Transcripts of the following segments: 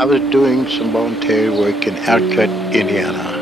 I was doing some voluntary work in Elkhart, Indiana.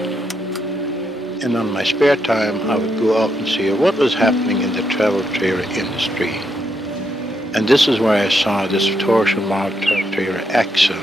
And on my spare time, I would go out and see what was happening in the travel trailer industry. And this is where I saw this torsion bar trailer axle.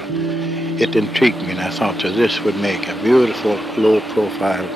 It intrigued me, and I thought that this would make a beautiful, low-profile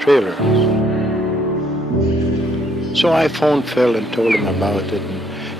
trailer. So I phoned Phil and told him about it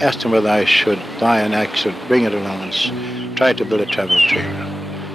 asked him whether I should buy an axe and bring it along, and try to build a travel trailer.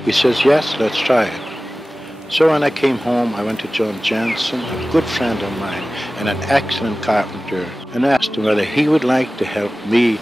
He says, yes, let's try it. So when I came home, I went to John Jansen, a good friend of mine and an excellent carpenter, and asked him whether he would like to help me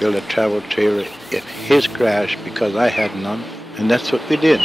build a travel trailer in his garage because I had none, and that's what we did.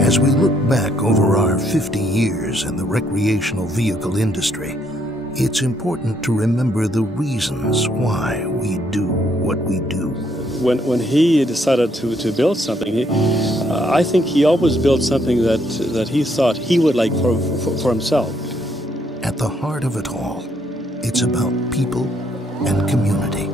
As we look back over our 50 years in the recreational vehicle industry, it's important to remember the reasons why we do what we do. When, when he decided to, to build something, he, uh, I think he always built something that, that he thought he would like for, for, for himself. At the heart of it all, it's about people and community.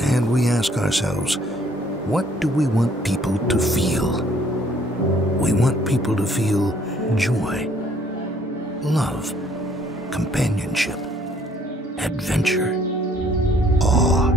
And we ask ourselves, what do we want people to feel? We want people to feel joy, love, companionship, adventure, awe,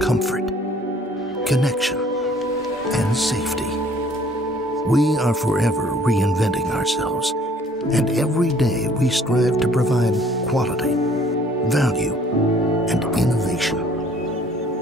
comfort, connection, and safety. We are forever reinventing ourselves, and every day we strive to provide quality, value, and innovation.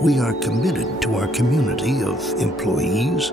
We are committed to our community of employees,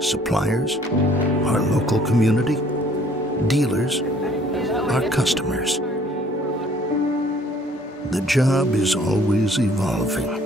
suppliers, our local community, dealers, our customers. The job is always evolving.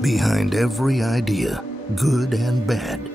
Behind every idea, good and bad,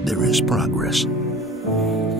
there is progress.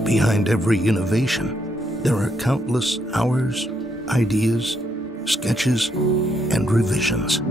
Behind every innovation, there are countless hours, ideas, sketches, and revisions.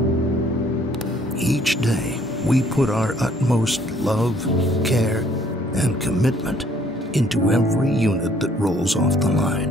Each day, we put our utmost love, care, and commitment into every unit that rolls off the line.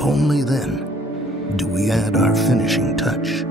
Only then do we add our finishing touch.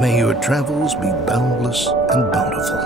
May your travels be boundless and bountiful.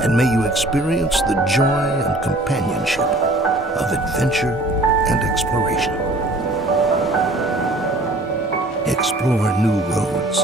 And may you experience the joy and companionship of adventure and exploration. Explore new roads,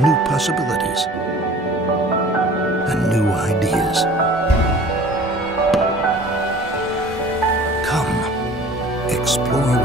new possibilities, and new ideas. Come, explore